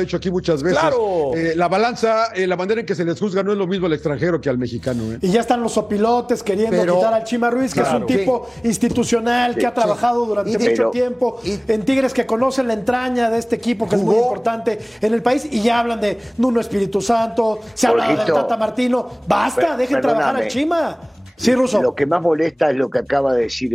dicho aquí muchas veces. Claro. Eh, la balanza, eh, la manera en que se les juzga no es lo mismo al extranjero que al mexicano. ¿eh? Y ya están los opilotes queriendo Pero- quitar al Chima Ruiz, que Claro. es un tipo institucional que ha trabajado durante mucho pero- tiempo y- en Tigres, que conocen la entraña de este equipo que es muy importante en el país y ya hablan de Nuno Espíritu Santo, se habla de Tata Martino. Basta, dejen trabajar al. Chima. Sí, Ruso. Lo que más molesta es lo que acaba de decir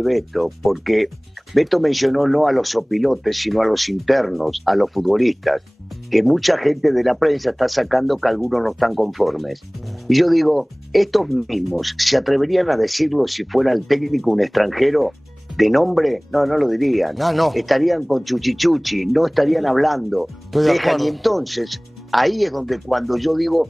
Beto, porque Beto mencionó no a los opilotes, sino a los internos, a los futbolistas, que mucha gente de la prensa está sacando que algunos no están conformes. Y yo digo, estos mismos, ¿se atreverían a decirlo si fuera el técnico un extranjero de nombre? No, no lo dirían. No, no. Estarían con chuchichuchi, no estarían hablando. Estoy Dejan y entonces, ahí es donde cuando yo digo,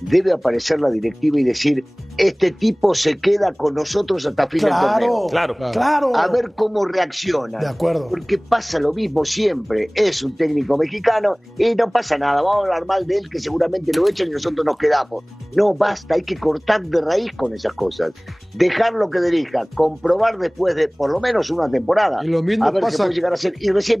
debe aparecer la directiva y decir, este tipo se queda con nosotros hasta fin del torneo. Claro, Claro. claro. A ver cómo reacciona. De acuerdo. Porque pasa lo mismo siempre. Es un técnico mexicano y no pasa nada. Vamos a hablar mal de él que seguramente lo echan y nosotros nos quedamos. No, basta. Hay que cortar de raíz con esas cosas. Dejarlo que dirija. Comprobar después de por lo menos una temporada. Y lo mismo a ver pasa- qué puede llegar a ser. Y recién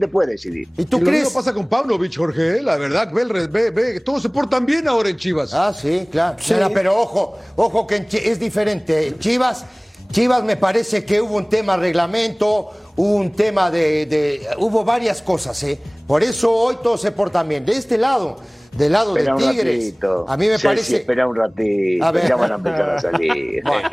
después decidir. ¿Y tú y lo crees? mismo pasa con Pavlovich, Jorge, ¿eh? la verdad, ve, ve, ve, todos se portan bien ahora en Chivas. Ah, sí, claro. Sí. Pero ojo, ojo que en es diferente. Chivas, Chivas me parece que hubo un tema reglamento, hubo un tema de, de- hubo varias cosas, ¿eh? Por eso hoy todos se portan bien. De este lado, del lado Espera de Tigres, ratito. a mí me Ceci, parece. espera un ratito. A ver. Ya van a empezar a salir. Bueno,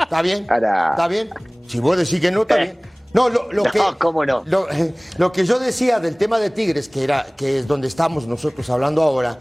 ¿Está bien? Ahora. ¿Está bien? Si vos decís que no, está Eh. bien. No, lo, lo No, que, ¿cómo no? Lo, lo que yo decía del tema de Tigres, que, era, que es donde estamos nosotros hablando ahora,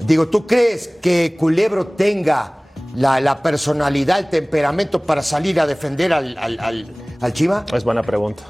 digo, ¿tú crees que Culebro tenga la, la personalidad, el temperamento para salir a defender al, al, al- al Chima? Es buena pregunta.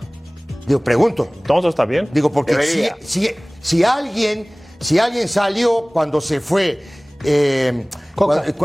Digo, pregunto. ¿Todo está bien? Digo, porque si, si, si alguien, si alguien salió cuando se fue, eh,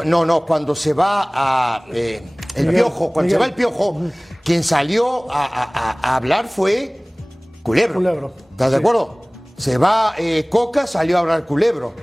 no, no, cuando se va a eh, el Miguel, piojo, cuando Miguel. se va el piojo, quien salió a, a- a- a hablar fue Culebro. Culebro. ¿Estás de acuerdo? Se va eh, Coca, salió a hablar Culebro.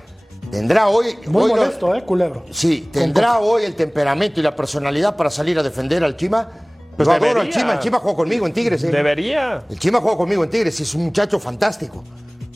Tendrá hoy. Muy hoy lo- molesto, ¿eh, culebro? Sí, tendrá hoy el temperamento y la personalidad para salir a defender al Chima. Pues Yo adoro al. Chima, el Chima jugó conmigo en Tigres. ¿eh? Debería. El Chima juega conmigo en Tigres, es un muchacho fantástico.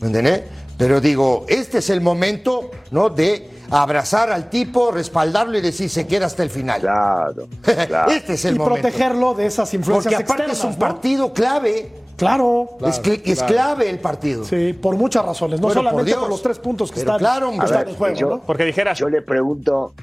¿Me entendés? Pero digo, este es el momento, ¿no? De abrazar al tipo, respaldarlo y decir se queda hasta el final. Claro, claro. este es el y momento. protegerlo de esas influencias Porque aparte es externas, un ¿no? partido clave. Claro. es, cl- es clave el partido. Sí, por muchas razones. No Bueno, solamente por, Dios. los tres puntos que Pero están, claro, que están ver, en juego, yo- ¿no? Porque dijeras, Yo le pregunto,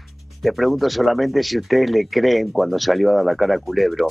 le pregunto solamente si ustedes le creen cuando salió a dar la cara a Culebro.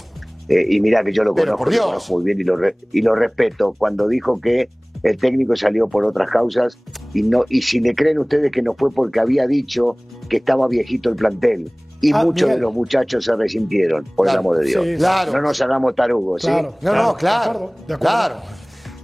Eh, y mira que yo lo Pero conozco, lo conozco muy bien y lo, re- y lo respeto. Cuando dijo que el técnico salió por otras causas y no y si le creen ustedes que no fue porque había dicho que estaba viejito el plantel. Y Ah, muchos Miguel. de los muchachos se resintieron, por Claro, el amor de Dios. sí, claro. No nos hagamos tarugos, ¿sí? Claro, No, no, De claro. acuerdo, de acuerdo. Claro.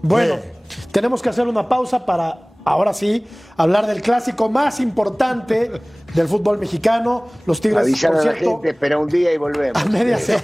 Bueno, Bien. tenemos que hacer una pausa para, ahora sí, hablar del clásico más importante del fútbol mexicano. Los Tigres, Avisar por a la cierto, gente, espera un día y volvemos. a media, se-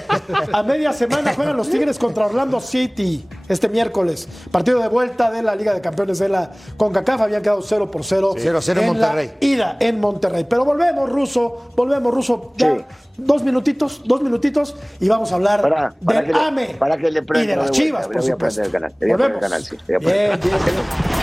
a media semana juegan los Tigres contra Orlando City este miércoles. Partido de vuelta de la Liga de Campeones de la CONCACAF. Habían quedado 0 por 0. 0-0 en Monterrey. La ida en Monterrey. Pero volvemos, Ruso. Volvemos, Ruso. Ya, Sí. dos minutitos, dos minutitos y vamos a hablar Pará, pará del que le- AME que le y de las de Chivas, vuelta. por a supuesto. canal, a Volvemos. canal, sí, a Bien, bien, bien.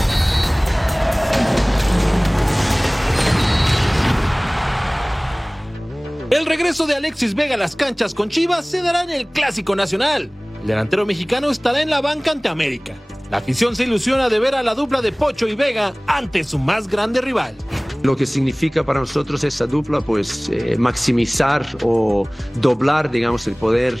Regreso de Alexis Vega a las canchas con Chivas se dará en el Clásico Nacional. El delantero mexicano estará en la banca ante América. La afición se ilusiona de ver a la dupla de Pocho y Vega ante su más grande rival. Lo que significa para nosotros esa dupla, pues eh, maximizar o doblar, digamos, el poder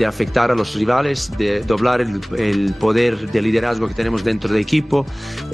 de afectar a los rivales, de doblar el, poder de liderazgo que tenemos dentro del equipo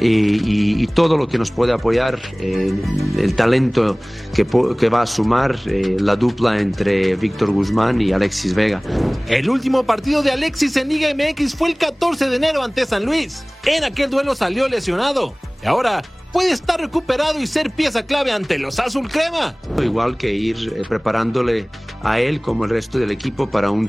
y, todo lo que nos puede apoyar, eh, el talento que, que va a sumar eh, la dupla entre Víctor Guzmán y Alexis Vega. El último partido de Alexis en Liga MX fue el 14 de enero ante San Luis. En aquel duelo salió lesionado. Y ahora puede estar recuperado y ser pieza clave ante los Azul Crema. Igual que ir eh, preparándole a él como el resto del equipo para un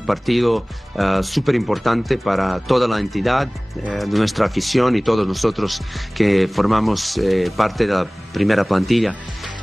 partido súper importante para toda la entidad, eh, nuestra afición y todos nosotros que formamos eh, parte de la primera plantilla.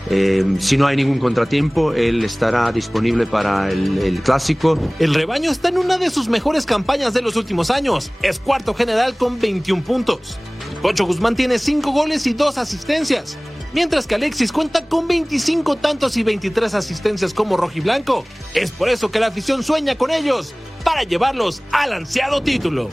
Eh, si no hay ningún contratiempo, él estará disponible para el, el clásico. El rebaño está en una de sus mejores campañas de los últimos años. Es cuarto general con 21 puntos. Pocho Guzmán tiene 5 goles y 2 asistencias. Mientras que Alexis cuenta con 25 tantos y 23 asistencias como rojiblanco. Es por eso que la afición sueña con ellos para llevarlos al ansiado título.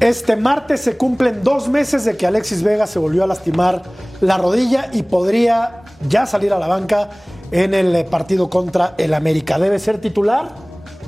Este martes se cumplen dos meses de que Alexis Vega se volvió a lastimar la rodilla y podría ya salir a la banca en el eh, partido contra el América. ¿Debe ser titular?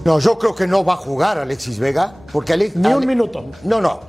No, yo creo que no va a jugar Alexis Vega, porque Alex, Ni un Ale- minuto. No, no.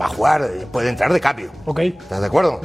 Va a jugar, eh, puede entrar de cambio. Ok. ¿Estás de acuerdo?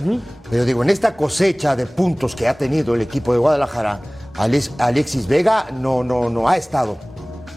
Pero digo, en esta cosecha de puntos que ha tenido el equipo de Guadalajara, Alex- Alexis Vega no, no, no ha estado.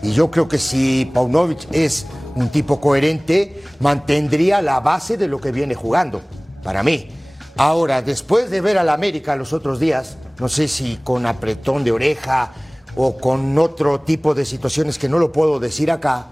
Y yo creo que si Paunovic es un tipo coherente, mantendría la base de lo que viene jugando, para mí. Ahora, después de ver al América los otros días, no sé si con apretón de oreja o con otro tipo de situaciones que no lo puedo decir acá,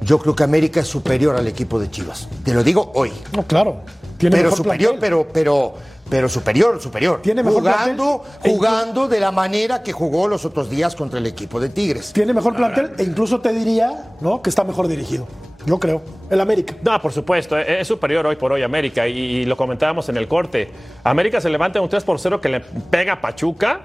yo creo que América es superior al equipo de Chivas. Te lo digo hoy. No, claro. Tiene pero mejor superior, plantel. pero, pero, pero superior, superior. Tiene mejor jugando, plantel. E jugando de la manera que jugó los otros días contra el equipo de Tigres. Tiene mejor plantel e incluso te diría ¿no? que está mejor dirigido. Yo creo. El América. No, por supuesto, es es superior hoy por hoy América y, y lo comentábamos en el corte. América se levanta un 3 por 0 que le pega a Pachuca,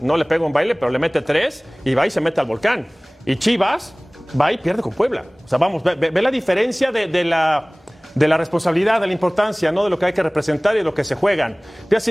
no le pega un baile, pero le mete 3 y va y se mete al volcán. Y Chivas va y pierde con Puebla. O sea, vamos, ve, ve- ve la diferencia de, de la, de la responsabilidad, de la importancia, ¿no? De lo que hay que representar y de lo que se juegan.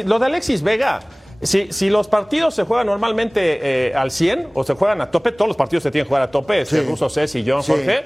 Lo de Alexis Vega. Si, si los partidos se juegan normalmente eh, al 100 o se juegan a tope, todos los partidos se tienen que jugar a tope, Sí. sí. Russo, Ceci, John, Sí. Jorge,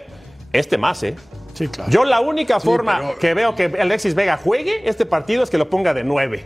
este más, ¿eh? Sí, claro. Yo la única forma pero- que veo que Alexis Vega juegue este partido es que lo ponga de 9.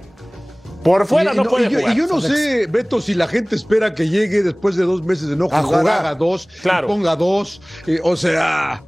Por fuera Y- no, puede y yo, jugar. y yo no sé, Beto, si la gente espera que llegue después de dos meses de no A jugar, jugar. haga dos, Claro. ponga dos. eh, o sea,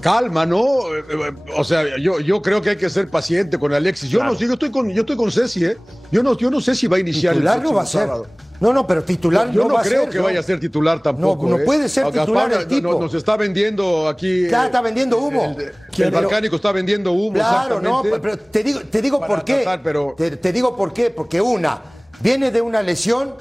calma, ¿no? Eh, eh, O sea, yo, yo creo que hay que ser paciente con Alexis. Yo Claro. no sé, yo estoy con, yo estoy con Ceci, ¿eh? Yo no, yo no sé si va a iniciar Titular el no va a ser. sábado. No, no, pero titular Yo no, no, va a creo ser. que ¿no? vaya a ser titular tampoco. No, no ¿eh? puede ser Gaspar titular el no- tipo. no- Nos está vendiendo aquí. Eh, está vendiendo humo. El, balcánico está vendiendo humo. Claro, no, pero te digo, te digo por qué. tratar, pero- te, te digo por qué, porque una, viene de una lesión,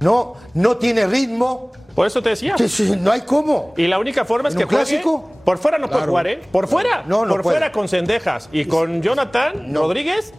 no, no tiene ritmo. Por eso te decía. No hay cómo. Y la única forma es ¿En que juegue. clásico? Por fuera no puede jugar, ¿eh? Por fuera. No, no por puede. fuera con Cendejas y con Jonathan Rodríguez,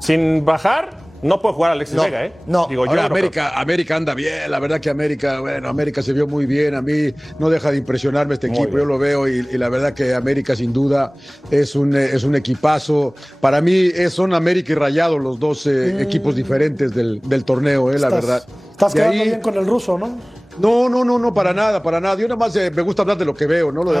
sin bajar, no puede jugar Alexis No, Vega, ¿eh? no. Digo, yo Ahora creo. América, América anda bien, la verdad que América, bueno, América se vio muy bien, a mí no deja de impresionarme este Muy equipo, bien. yo lo veo y, y la verdad que América sin duda es un, eh, es un equipazo. Para mí es- son América y Rayado los dos eh, equipos diferentes del, del torneo, eh, la Mm. Estás- verdad. Estás De quedando ahí- bien con el ruso, ¿no? No, no, no, no, para nada, para nada. Yo nada más eh, me gusta hablar de lo que veo, ¿no? Lo Ah. de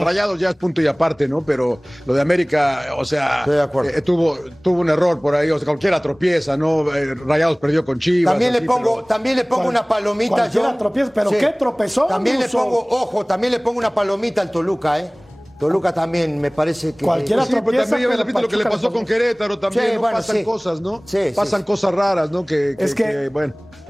Rayados ya es punto y aparte, ¿no? Pero lo de América, o sea, Estoy de acuerdo. eh, tuvo, tuvo un error por ahí, o sea, cualquiera tropieza, ¿no? Eh, Rayados perdió con Chivas. También le pongo, pero- también le pongo Cual- una palomita. cualquiera John. tropieza, pero ¿qué tropezó, También le pongo, ojo, también le pongo una palomita al Toluca, ¿eh? Toluca también me parece que. Cualquiera Sí, pero también viste lo que le pasó con Querétaro también, Sí, ¿no? bueno, pasan sí. cosas, ¿no? Sí, sí, pasan sí. cosas raras, ¿no? Que, que- Es que- que, bueno.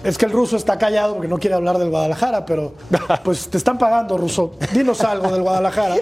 Es que el ruso está callado porque no quiere hablar del Guadalajara, pero pues te están pagando, ruso. Dinos algo del Guadalajara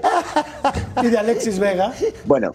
y de Alexis Vega. Bueno,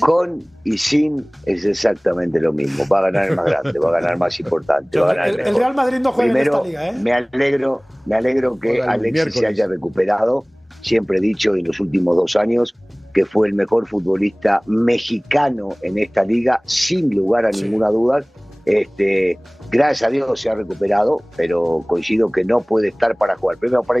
con y sin es exactamente lo mismo. Va a ganar el más grande, va a ganar el más importante, va a ganar el, El, el mejor. Real Madrid no juega Primero, en esta liga, ¿eh? me alegro, me alegro que Alexis miércoles. se haya recuperado. Siempre he dicho en los últimos dos años que fue el mejor futbolista mexicano en esta liga, sin lugar a ninguna duda. Este, gracias a Dios se ha recuperado, pero coincido que no puede estar para jugar. Primero, para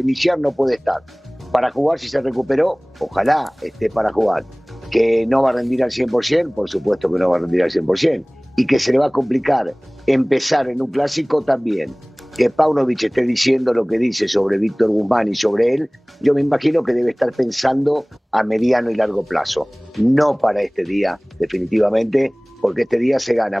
iniciar no puede estar. Para jugar, si se recuperó, ojalá esté para jugar. Que no va a rendir al 100%, por supuesto que no va a rendir al 100%. Y que se le va a complicar empezar en un clásico también. Que Paunovic esté diciendo lo que dice sobre Víctor Guzmán y sobre él, yo me imagino que debe estar pensando a mediano y largo plazo. No para este día, definitivamente, porque este día se gana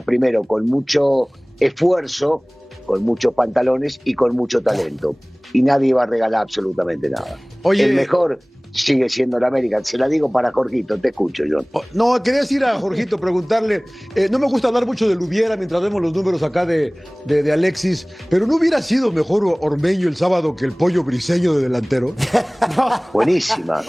primero con mucho esfuerzo, con muchos pantalones y con mucho talento. Y nadie va a regalar absolutamente nada. Oye- el mejor sigue siendo el América. Se la digo para Jorgito, te escucho, John. Oh, No, quería decir a Jorgito, preguntarle, eh, no me gusta hablar mucho del hubiera mientras vemos los números acá de, de- de Alexis, pero ¿no hubiera sido mejor Ormeño el sábado que el pollo briseño de delantero? Buenísima.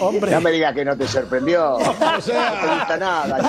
Hombre. No me digas que no te sorprendió. O sea- no te gusta nada. Yo,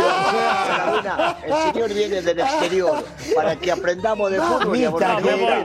el señor viene del exterior para que aprendamos de fútbol y no Me voy,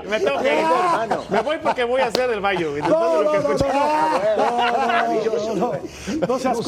me tengo que ir. hermano. Me voy porque voy a hacer el baño. y después No, de lo que no, no, No, no seas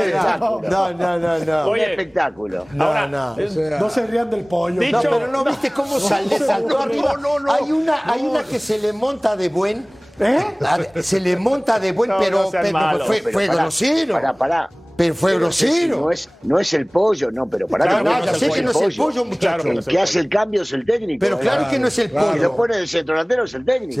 No. No, no, no, no. Un Oye. espectáculo. Ahora, no. O sea, No se rían del pollo. Dicho- No, pero no viste cómo sal- le saltó arriba. no, no. Hay una, hay una que se le monta de buen. ¿Eh? Se le monta de buen, No, pero, no pero fue, Pero fue pará, grosero. Pará, pará. Pero fue Pero grosero. No es, no es el pollo, no, pero pará. Claro, que No, no ya es sé el que no es el pollo, Claro muchacho. que no El que hace el cambio es el técnico. Pero ¿eh? claro que no es el El que pollo. lo pone el centro delantero es el técnico.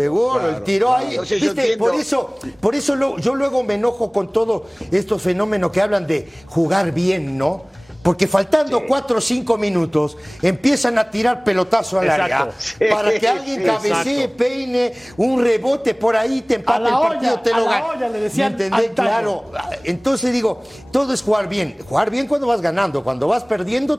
Seguro, el tiro ahí. Entonces ¿Viste? entiendo- Por eso, por eso lo- yo luego me enojo con todos estos fenómenos que hablan de jugar bien, ¿no? Porque faltando cuatro o cinco minutos empiezan a tirar pelotazo al Exacto. área para que alguien cabecee, exacto. peine, un rebote por ahí, te empate el partido, olla, te lo gana. olla, le decían ¿Me entendés? Claro. Entonces digo, todo es jugar bien. Jugar bien cuando vas ganando. Cuando vas perdiendo,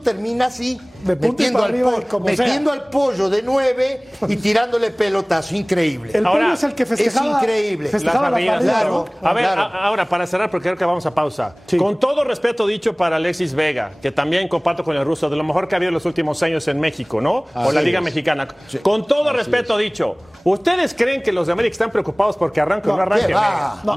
termina así, De metiendo, al, arriba po- metiendo al pollo de nueve y tirándole pelotazo. Increíble. El Ahora, pollo es el que festejaba. es increíble. Festejaba Las barridas, claro. ¿no? A ver, Claro. a- ahora para cerrar, porque creo que vamos a pausa. Sí. Con todo respeto dicho para Alexis Vega, que también comparto con el ruso, de lo mejor que ha habido en los últimos años en México, ¿no? o Así la Liga es. Mexicana. Con todo respeto dicho, ¿ustedes creen que los de América están preocupados porque arranque o no arranque? ¿qué va? Vega?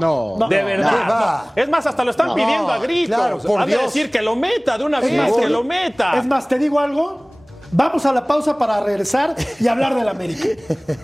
No. De verdad. Es más, hasta lo están pidiendo a gritos. claro, por Han de decir que lo meta de una vez, más, que lo meta. Es más, te digo algo. Vamos a la pausa para regresar y hablar del América.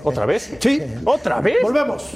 ¿Otra vez? Sí. ¿Otra vez? Volvemos.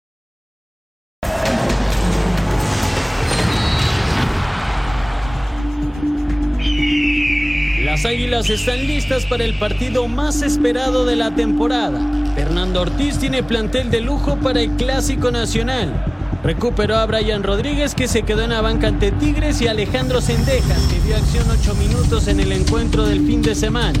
Las Águilas están listas para el partido más esperado de la temporada. Fernando Ortiz tiene plantel de lujo para el Clásico Nacional. Recuperó a Brian Rodríguez que se quedó en la banca ante Tigres y Alejandro Sendejas que dio acción 8 minutos en el encuentro del fin de semana.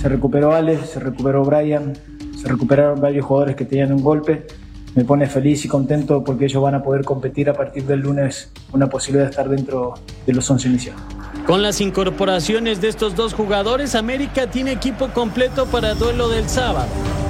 Se recuperó Alex, se recuperó Brian, se recuperaron varios jugadores que tenían un golpe. Me pone feliz y contento porque ellos van a poder competir a partir del lunes una posibilidad de estar dentro de los 11 iniciales. Con las incorporaciones de estos dos jugadores, América tiene equipo completo para duelo del sábado.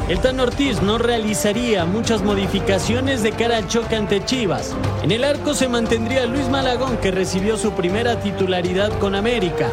el Tan Ortiz no realizaría muchas modificaciones de cara al choque ante Chivas. En el arco se mantendría Luis Malagón, que recibió su primera titularidad con América.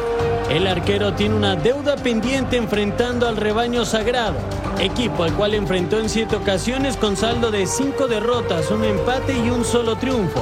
El arquero tiene una deuda pendiente enfrentando al rebaño sagrado, equipo al cual enfrentó en siete ocasiones con saldo de cinco derrotas, un empate y un solo triunfo.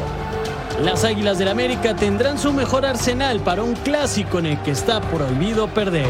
Las Águilas del América tendrán su mejor arsenal para un clásico en el que está prohibido perder.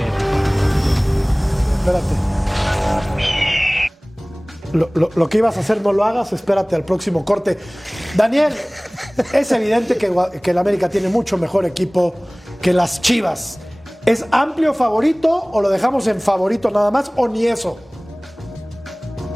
Espérate. Lo, lo- lo que ibas a hacer no lo hagas, espérate al próximo corte. Daniel, es evidente que, que el América tiene mucho mejor equipo que las Chivas. ¿Es amplio favorito o lo dejamos en favorito nada más o ni eso?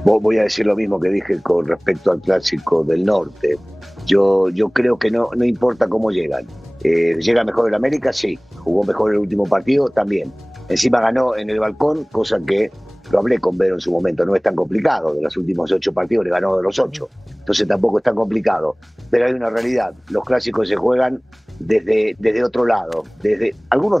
Vo- Voy a decir lo mismo que dije con respecto al clásico del norte. Yo, yo creo que no, no importa cómo llegan. Eh, ¿Llega mejor el América? Sí. ¿Jugó mejor el último partido? También. Encima ganó en el balcón, cosa que lo hablé con Vero en su momento. No es tan complicado. De los últimos ocho partidos le ganó de los ocho. Entonces tampoco es tan complicado. Pero hay una realidad. Los clásicos se juegan desde, desde otro lado. Desde, algunos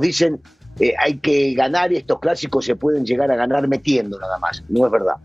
dicen eh, hay que ganar y estos clásicos se pueden llegar a ganar metiendo nada más. No es verdad.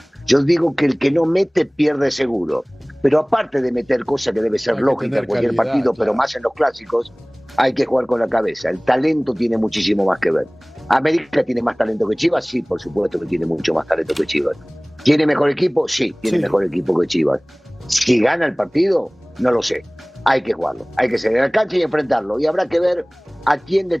Yo digo que el que no mete pierde seguro. Pero aparte de meter cosas que debe ser Hay lógica en cualquier calidad, partido, claro. pero más en los clásicos, hay que jugar con la cabeza. El talento tiene muchísimo más que ver. América tiene más talento que Chivas, sí, por supuesto que tiene mucho más talento que Chivas. ¿Tiene mejor equipo? Sí, tiene Sí. mejor equipo que Chivas. Si gana el partido, no lo sé. Hay que jugarlo, hay que salir a la cancha y enfrentarlo. Y habrá que ver a quién le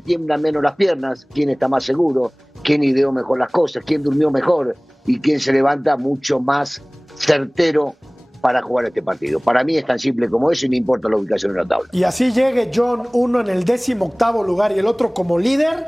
tiemblan menos las piernas, quién está más seguro, quién ideó mejor las cosas, quién durmió mejor y quién se levanta mucho más certero para jugar este partido. Para mí es tan simple como eso y no importa la ubicación en la tabla. Y así llegue John, uno en el décimo octavo lugar y el otro como líder,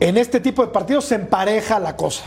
en este tipo de partidos se empareja la cosa.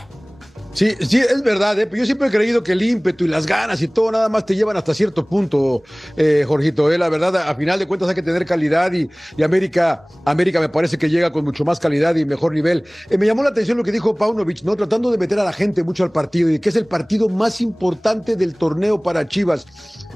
Sí, sí, es verdad. ¿eh? Yo siempre he creído que el ímpetu y las ganas y todo nada más te llevan hasta cierto punto, eh, Jorgito. ¿eh? La verdad, a final de cuentas hay que tener calidad y, y América, América me parece que llega con mucho más calidad y mejor nivel. Eh, me llamó la atención lo que dijo Paunovic, ¿no? Tratando de meter a la gente mucho al partido y que es el partido más importante del torneo para Chivas.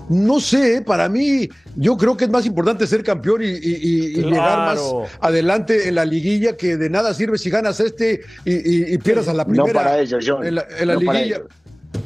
No sé, para mí, yo creo que es más importante ser campeón y, y- y- y llegar más adelante en la liguilla, que de nada sirve si ganas este y, y- y pierdas a la No primera. para ellos, John. En la, en la liguilla.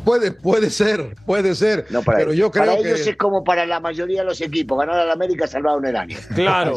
Puede, puede ser, puede ser. No para pero ellos. yo creo para que. ellos es como para la mayoría de los equipos. Ganar a la América salvaron el año. Claro.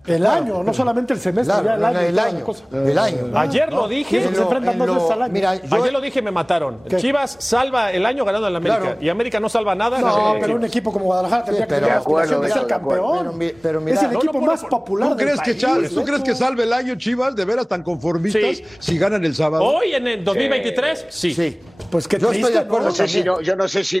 El año, no solamente el semestre, Claro, ya el año. el año, cosa. el año. Ayer lo Sí, dije. se enfrentan en dos lo- veces al año. mira, yo- Ayer lo dije y me mataron. ¿Qué? Chivas salva el año ganando en la América. Claro. Y América no salva nada. en No, pero un equipo como Guadalajara tendría que pero- tener aspiración de ser campeón. pero mi- pero mira, es el equipo más popular ¿Tú del crees, que ¿Tú crees que salve el año Chivas? ¿De veras tan conformistas? Sí. Si ganan el sábado. Hoy en el 2023, sí. Sí. Pues qué Yo estoy de acuerdo No sé si no, yo no sé si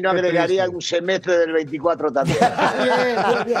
no agregaría un semestre del 24 también. Bien, bien, bien.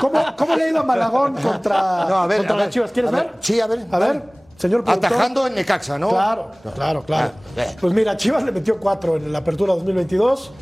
¿Cómo, ¿Cómo le ha ido a Malagón contra, No, a ver, contra a las Chivas? ¿Quieres a ver. ver? Sí, a ver, A ver, señor productor. Atajando en Necaxa, ¿no? Claro, claro, claro. Ah. Pues mira, Chivas le metió cuatro en la apertura 2022,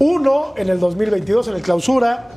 uno en el 2022 en el clausura,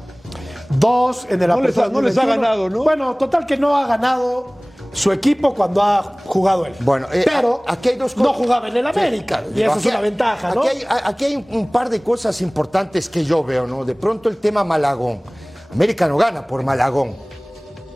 dos en el No les apertura ha- no les ha 2021. ganado, ¿no? Bueno, total que no ha ganado su equipo cuando ha jugado él. Bueno, eh, pero aquí hay dos no jugaba en el América y eso es una ventaja, ¿no? Aquí hay, a- aquí hay un- par de cosas importantes que yo veo, ¿no? De pronto el tema Malagón. América no gana por Malagón.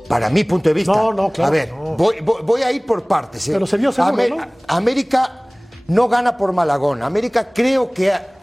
Para mi punto de vista. No, no, claro, A ver, no. voy, voy- voy a ir por partes. ¿eh? Pero se vio seguro, Ame- ¿no? América no gana por Malagón. América creo que ha-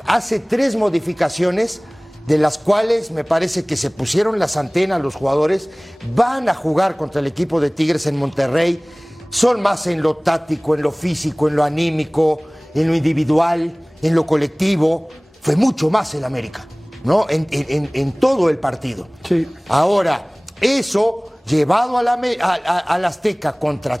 hace tres modificaciones de las cuales me parece que se pusieron las antenas los jugadores, van a jugar contra el equipo de Tigres en Monterrey, son más en lo táctico, en lo físico, en lo anímico, en lo individual, en lo colectivo, fue mucho más el América, ¿no? En, en- en- en todo el partido. Sí. Ahora, eso llevado a la, a- Azteca contra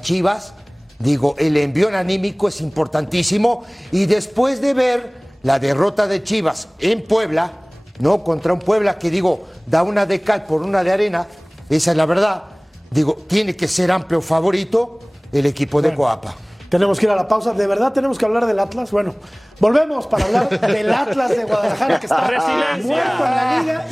Chivas, digo, el envión anímico es importantísimo y después de ver la derrota de Chivas en Puebla, ¿no? Contra un Puebla que digo, da una de cal por una de arena, esa es la verdad, digo, tiene que ser amplio favorito el equipo de Coapa. Tenemos que ir a la pausa. ¿De verdad tenemos que hablar del Atlas? Bueno, volvemos para hablar del Atlas de Guadalajara que está Resiliencia. muerto en la liga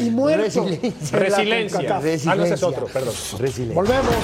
y muerto Resiliencia. en la Resiliencia. CONCACAF. Ah, no, ese es otro, perdón. Resiliencia. Volvemos.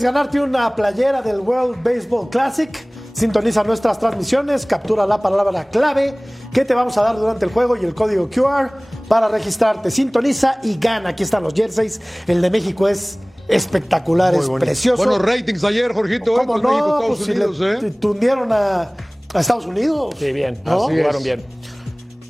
¿Quieres ganarte una playera del World Baseball Classic? Sintoniza nuestras transmisiones, captura la palabra clave que te vamos a dar durante el juego y el código QR para registrarte. Sintoniza y gana. Aquí están los jerseys. El de México es espectacular, Muy es bonito. precioso. Buenos ratings ayer, Jorgito, ¿eh? ¿Cómo no? México, Estados Pues si Unidos, le ¿eh? tundieron a, a Estados Unidos. Sí, bien. ¿No? Así jugaron bien.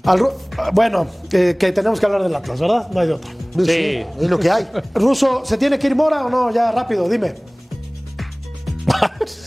Al bueno, eh, que tenemos que hablar del Atlas, ¿verdad? No hay de otra. Sí. Es lo que hay. Ruso, ¿se tiene que ir Mora o no? Ya rápido, dime.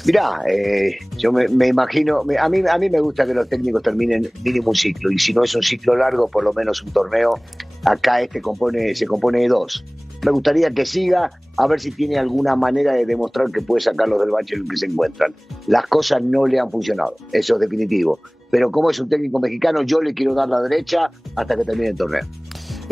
Mirá, eh, yo me, imagino, me- a, mí, a mí me gusta que los técnicos terminen mínimo un ciclo, y si no es un ciclo largo, por lo menos un torneo, acá este compone, se compone de dos. Me gustaría que siga, a ver si tiene alguna manera de demostrar que puede sacarlos del bache en el que se encuentran. Las cosas no le han funcionado, eso es definitivo. Pero como es un técnico mexicano, yo le quiero dar la derecha hasta que termine el torneo.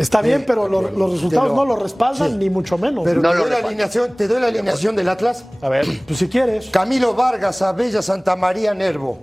Está bien, pero lo- los resultados lo- no lo respaldan, sí. ni mucho menos. Pero No te, lo doy la alineación, te doy la alineación del Atlas. A ver. Pues si quieres. Camilo Vargas, Abella, Santa María, Nervo.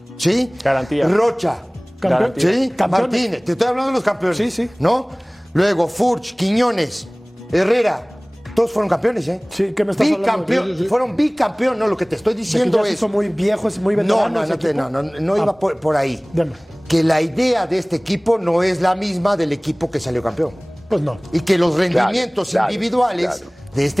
¿Sí? Garantía. Rocha. Campeón. ¿Sí? Campeones. Martínez. Te estoy hablando de los campeones. Sí, sí. ¿No? Luego Furch, Quiñones, Herrera. Todos fueron campeones, ¿eh? Sí, ¿qué me estás hablando? Bicampeón. Sí, sí, sí. Fueron bicampeón. No, lo que te estoy De que diciendo se es. hizo muy viejo, es muy No, veterano. no, no, no, no, no Ah, iba por, por ahí. Deme. Que la idea de este equipo no es la misma del equipo que salió campeón. Pues no. Y que los rendimientos claro, individuales claro. de este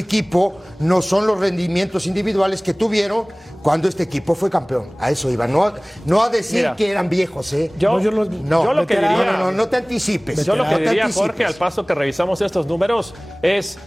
equipo no son los rendimientos individuales que tuvieron cuando este equipo fue campeón. A eso iba. No, a- no a decir Mira, que eran viejos, ¿eh? Yo, No, yo lo- no, yo lo que diría. no, no, no te anticipes. Yo lo que No te diría. Jorge, al paso que revisamos estos números, es,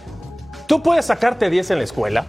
tú puedes sacarte 10 en la escuela,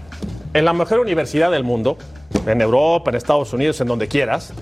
en la mejor universidad del mundo, en Europa, en Estados Unidos, en donde quieras,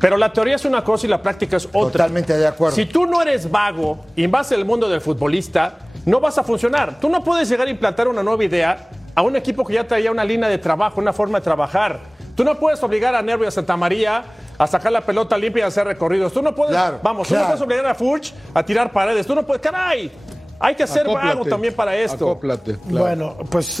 pero la teoría es una cosa y la práctica es otra. Totalmente de acuerdo. Si tú no eres vago y vas al mundo del futbolista, no vas a funcionar. Tú no puedes llegar a implantar una nueva idea a un equipo que ya traía una línea de trabajo, una forma de trabajar. Tú no puedes obligar a Nervio y a Santa María a sacar la pelota limpia y a hacer recorridos. Tú no puedes, Claro, vamos, tú no puedes obligar a Furch a tirar paredes. Tú no puedes, caray. Hay que ser vago Acóplate, también para esto. Acóplate. claro. Bueno, pues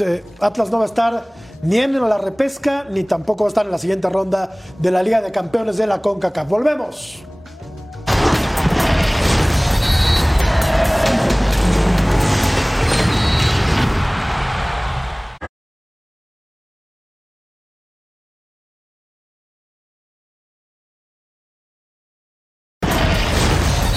eh, Atlas no va a estar ni en la repesca, ni tampoco estar en la siguiente ronda de la Liga de Campeones de la CONCACAF. Volvemos.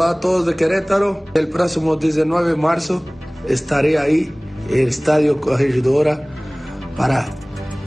Hola a todos de Querétaro. El próximo 19 de marzo estaré ahí en el Estadio Corregidora para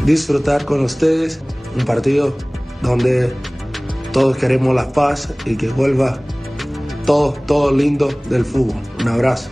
disfrutar con ustedes un partido donde todos queremos la paz y que vuelva todo, todo lindo del fútbol. Un abrazo.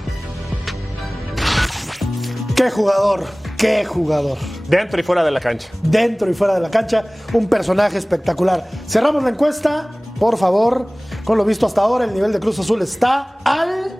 Qué jugador, qué jugador. Dentro y fuera de la cancha. Dentro y fuera de la cancha, un personaje espectacular. Cerramos la encuesta, por favor. Con lo visto hasta ahora, el nivel de Cruz Azul está al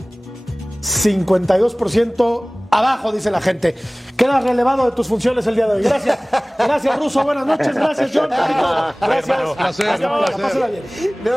52% abajo, dice la gente. Quedas relevado de tus funciones el día de hoy. Gracias. Gracias, Ruso. Buenas noches. Gracias, John. Gracias. Gracias. Pásala bien. No.